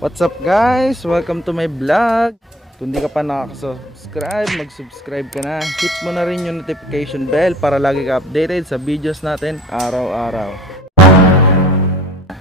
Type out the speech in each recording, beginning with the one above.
What's up guys? Welcome to my vlog. Kung di ka pa nakaka-subscribe, mag-subscribe ka na. Hit mo na rin yung notification bell para lagi ka updated sa videos natin araw-araw.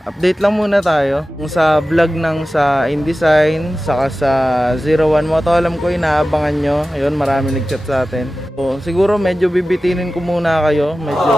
Update lang muna tayo. Sa vlog ng sa InDesign saka sa 01 Moto alam ko inaabangan nyo. Ayun marami nagchat sa atin. So, siguro medyo bibitinin ko muna kayo. Medyo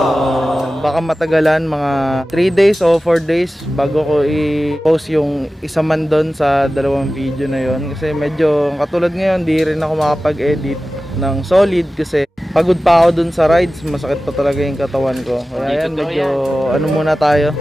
baka matagalan mga 3 days o 4 days bago ko i-post yung isa man doon sa dalawang video na yon kasi medyo katulad ngayon di rin ako makapag-edit ng solid kasi pagod pa ako dun sa rides. Masakit pa talaga yung katawan ko. Kaya yan medyo ano muna tayo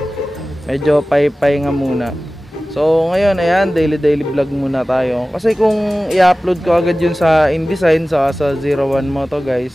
medyo pay-pay nga muna. So ngayon ayan, daily daily vlog muna tayo. Kasi kung i-upload ko agad yun sa InDesign sa sa 01 Moto guys.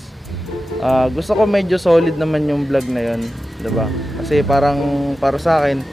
Uh, gusto ko medyo solid naman yung vlog na yun, 'di ba? Kasi parang para sa akin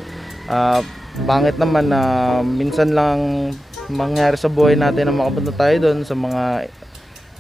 uh, pangit naman na minsan lang mangyari sa buhay natin na makapunta tayo doon sa mga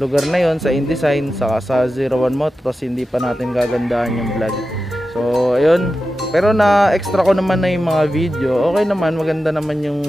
lugar na yon sa InDesign sa sa 01 Moto tapos hindi pa natin gagandahan yung vlog. So ayun, pero na extra ko naman na yung mga video. Okay naman, maganda naman yung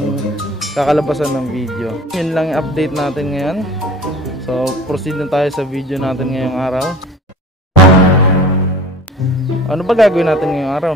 kakalabasan ng video. Yun lang yung update natin ngayon. So, proceed na tayo sa video natin ngayong araw. Ano ba gagawin natin ngayong araw?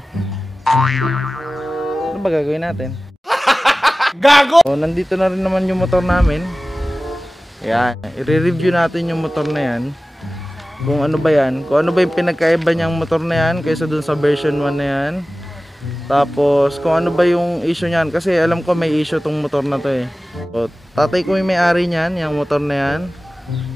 Ano ba gagawin natin? Gago! So, nandito na rin naman yung motor namin. Yan, i-review natin yung motor na yan kung ano ba yan. Kung ano ba yung pinagkaiba niyang motor na yan kaysa dun sa version 1 na yan. Tapos kung ano ba yung issue niyan. Kasi alam ko may issue tong motor na to eh. So, tatay ko yung may-ari niyan yung motor na yan.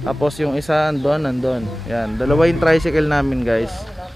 Tapos yung isa andon andon yan. Dalawa yung tricycle namin guys.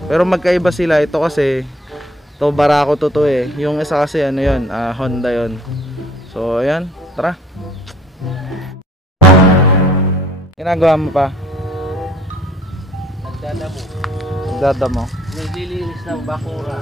Pero magkaiba sila. Ito kasi to barako to to eh. Yung isa kasi ano yun uh, Honda yon so ayan. Tara. Ginagawa mo pa Nagdadamo. Nagdadamo. Naglilinis ng bakura.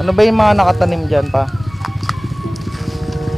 Ano ba yung mga nakatanim dyan pa?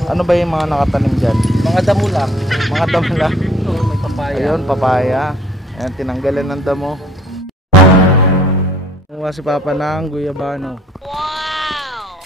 Ano ba yung mga nakatanim dyan? Mga damo lang. Mga damo lang. Ito, may papaya. Ayun, papaya. Ayan, tinanggalan ng damo. Kumuha si Papa ng guyabano. Wow!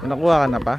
May nakuha ka na pa?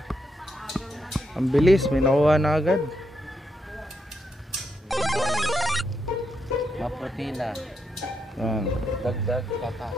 Ang bilis, may nakuha na agad. Maprotina. Ayan. Dagdag kata.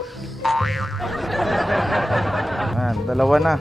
Ayan, dalawa na.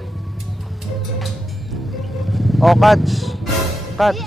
Oh,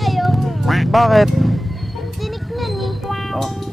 ayaw mo. Bakit? Tiniknan eh. Oh.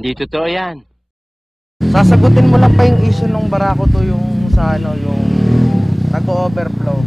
Hindi totoo yan. Sasagutin mo lang pa yung issue nung barako to yung sa ano, yung nag-overflow.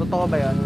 Totoo ba yun?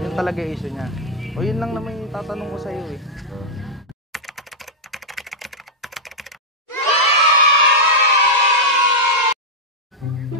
Yun talaga yung issue niya. O yun lang naman yung tatanong ko sa iyo eh.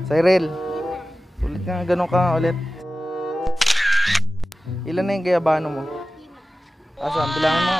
Cyril, ulit nga, ganun ka ulit. Ilan na yung gayabano mo? Asan? Bilangin mo.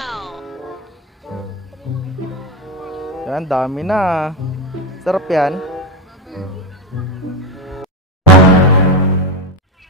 Yan, dami na. Sarap yan.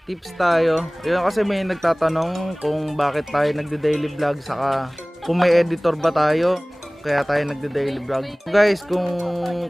Tips tayo. Yun kasi may nagtatanong kung bakit tayo nagde-daily vlog saka kung may editor ba tayo kaya tayo nagde-daily vlog. Guys, kung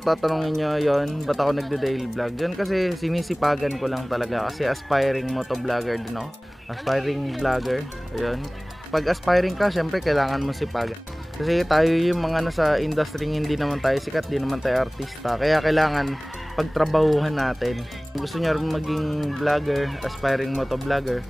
tatanungin nyo yon ba't ako nagde-daily vlog? Yun kasi sinisipagan ko lang talaga kasi aspiring motovlogger din ako. Aspiring vlogger. Ayun. Pag aspiring ka, syempre kailangan mo sipagan. Kasi tayo yung mga nasa industry hindi naman tayo sikat, di naman tayo artista. Kaya kailangan pagtrabahuhan natin. Kung gusto nyo maging vlogger, aspiring motovlogger,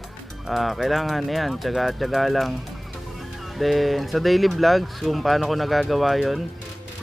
ah kailangan yan, tsaga-tsaga lang. Then, sa daily vlogs, kung paano ko nagagawa yon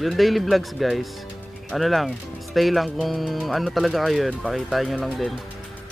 yung daily vlogs guys, ano lang, stay lang kung ano talaga kayo yun, pakita nyo lang din.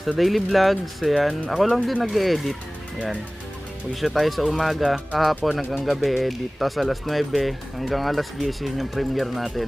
Sa daily vlogs, ayan, ako lang din nag-edit. Ayan. Mag-shoot tayo sa umaga, kahapon hanggang gabi edit, tapos alas 9 hanggang alas 10 yun yung premiere natin.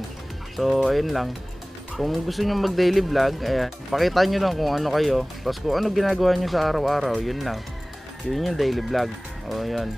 So, ayun lang. Kung gusto nyo mag daily vlog, ayan, pakita nyo lang kung ano kayo. Tapos kung ano ginagawa nyo sa araw-araw, yun lang. Yun yung daily vlog. O, yun.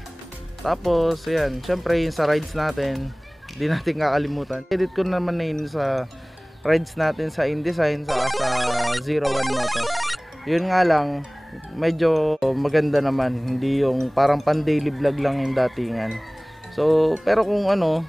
Tapos, ayan, syempre yung sa rides natin, di natin kakalimutan. Edit ko naman na yun sa rides natin sa InDesign sa sa 01 Moto. Yun nga lang, medyo maganda naman. Hindi yung parang pan daily vlog lang yung datingan. So, pero kung ano,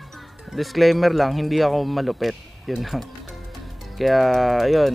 disclaimer lang, hindi ako malupit. Yun lang. Kaya, ayun.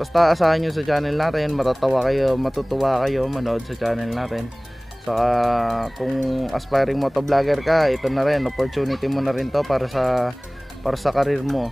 Basta asahan nyo sa channel natin, matatawa kayo, matutuwa kayo manood sa channel natin. Saka kung aspiring motovlogger ka, ito na rin, opportunity mo na rin to para sa para sa karir mo.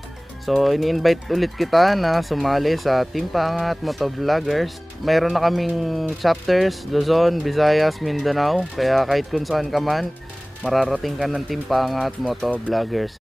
So, ini-invite ulit kita na sumali sa Team Pangat Motovloggers. Mayroon na kaming chapters, Luzon, Visayas, Mindanao. Kaya kahit kung saan ka man, mararating ka ng Team Pangat Motovloggers.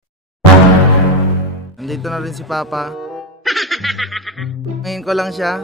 Nandito na rin si Papa. Ngayon ko lang siya.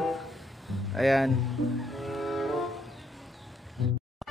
Ayan.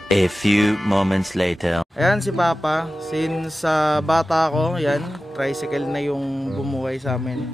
A few moments later. Ayan si Papa. Since sa bata ako, yan, tricycle na yung bumuhay sa amin.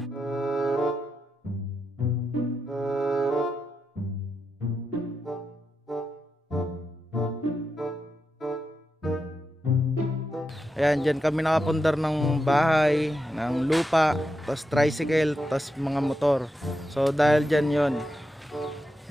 Ayan, dyan kami nakapundar ng bahay, ng lupa, tas tricycle, tas mga motor. So dahil dyan yon.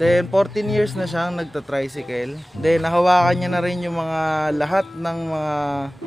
Then 14 years na siyang nagta-tricycle. Then nahawakan niya na rin yung mga lahat ng mga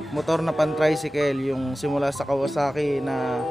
motor na pan-tricycle, yung simula sa Kawasaki na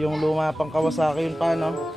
yung luma pang Kawasaki yun paano?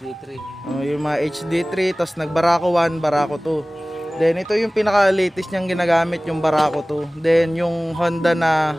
HD3. Uh, yung mga HD3, tapos nag-Barako 1, Barako 2. Then ito yung pinaka-latest niyang ginagamit, yung Barako 2. Then yung Honda na,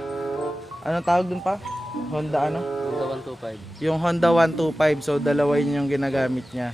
ano tawag dun pa? Honda ano? Honda 125. Yung Honda 125, so dalawa yun yung ginagamit niya.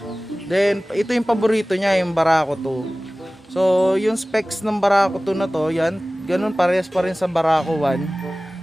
Then ito yung paborito niya, yung Barako 2. So yung specs ng Barako 2 na to, yan, ganun parehas pa rin sa Barako 1.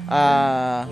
Ah...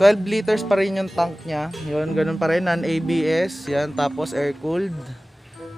12 liters pa rin yung tank niya. Yun, ganun pa rin. Non-ABS. Yan. Tapos air-cooled.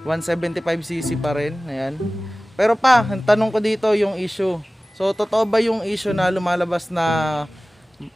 175cc pa rin. Ayan. Pero pa, ang tanong ko dito yung issue. So, totoo ba yung issue na lumalabas na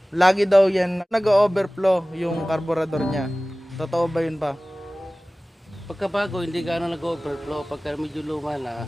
lagi daw yan nag-overflow yung carburetor niya? Totoo ba yun pa? Pagkabago, hindi gaano nag-overflow. Pagka medyo luma na,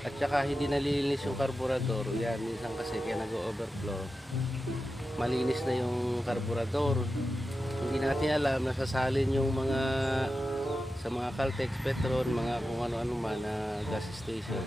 at saka hindi nalilinis yung karburador, yan, minsan kasi kaya nag-overflow. Malinis na yung karburador. Hindi natin alam, nasasalin yung mga sa mga Caltex, Petron, mga kung ano-ano man na gas station.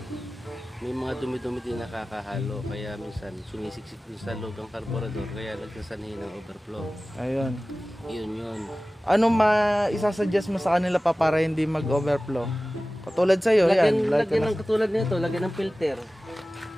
May mga dumi-dumi din nakakahalo, kaya minsan sumisiksik din sa loob ng karburador, kaya nagsasanay ng overflow. Ayun. Yun yun. Ano ma isasuggest mo sa kanila pa para hindi mag-overflow? Katulad sa'yo, yan. Lagyan, Like lagyan ng katulad nito, lagyan ng filter.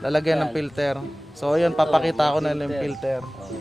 lalagyan ng filter. So, ayun, papakita ko na lang yung filter. Oh,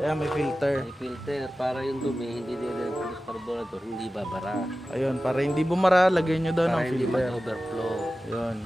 Ayan, may filter. may filter para yung dumi hindi dire sa carburetor, hindi babara. Ayun, para hindi bumara, lagyan nyo daw ng Para hindi filter. mag-overflow. Ayun.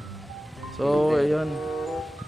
So, ayun.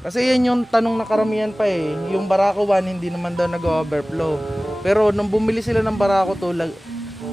Kasi yan yung tanong na karamihan pa eh. Yung Barako 1 hindi naman daw nag-overflow. Pero nung bumili sila ng Barako 2, lag-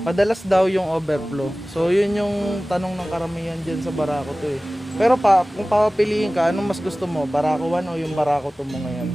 madalas daw yung overflow. So, yun yung tanong ng karamihan dyan sa Barako 2 eh. Pero pa, kung papapiliin ka, anong mas gusto mo? Barako 1 o yung Barako 2 mo ngayon?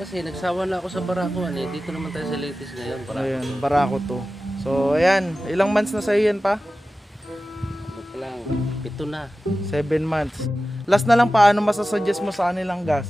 Kasi nagsawa na ako sa Barakuan eh. Dito naman tayo sa latest ngayon. Para Ayun, Barako 2. So, ayan. Ilang months na sa'yo yan pa? ano lang, pito na. 7 months. Last na lang, paano masasuggest mo sa kanilang gas?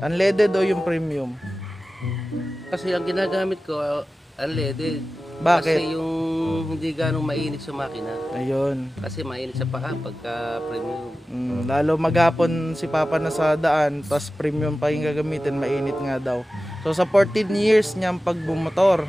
Unleaded o yung premium? Kasi ang ginagamit ko, uh, unleaded. Bakit? Kasi yung hindi ganong mainit sa makina. Ayun. Kasi mainit sa paa pagka premium. Mm, lalo maghapon si Papa na sa daan, tas premium pa yung gagamitin, mainit nga daw. So sa 14 years niyang pagbumotor,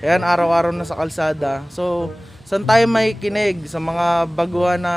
ayan araw-araw na sa kalsada. So saan tayo may kinig sa mga baguhan na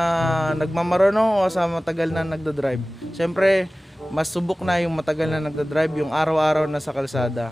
nagmamarunong o sa matagal na nagda-drive? Siyempre, mas subok na yung matagal na nagda-drive, yung araw-araw na sa kalsada.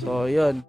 So yun.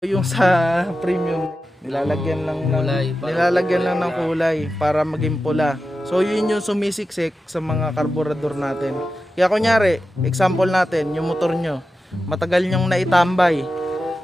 Yung sa premium, nilalagyan lang ng Kulay, nilalagyan lang ng kulay para maging pula. So yun yung sumisiksik sa mga karburador natin. Kaya kunyari, example natin, yung motor nyo, matagal nyong naitambay,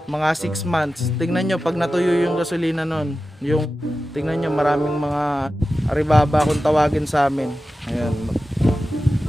mga 6 months. Tingnan nyo, pag natuyo yung gasolina nun, yung, tingnan nyo, maraming mga aribaba kung tawagin sa amin. Ayan.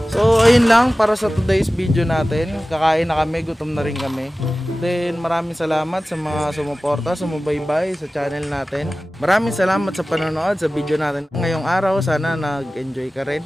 So, ayun lang para sa today's video natin. Kakain na kami, gutom na rin kami. Then, maraming salamat sa mga sumuporta, sumubaybay sa channel natin. Maraming salamat sa panonood sa video natin. Ngayong araw, sana nag-enjoy ka rin.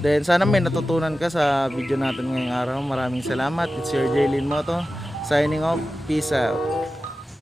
Then sana may natutunan ka sa video natin ngayong araw. Maraming salamat. It's your Jaylin Moto. Signing off. Peace out.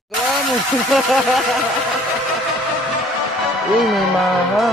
Uy, may maha.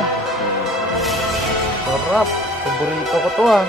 Sarap. Paborito ko to ah.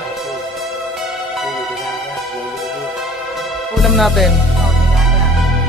Ulam natin.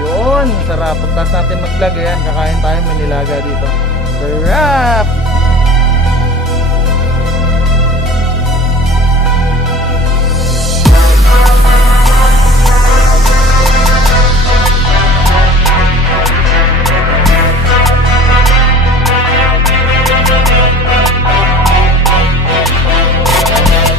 Yun, sarap. Pagtas natin mag-vlog, ayan, kakain tayo, may nilaga dito. Sarap!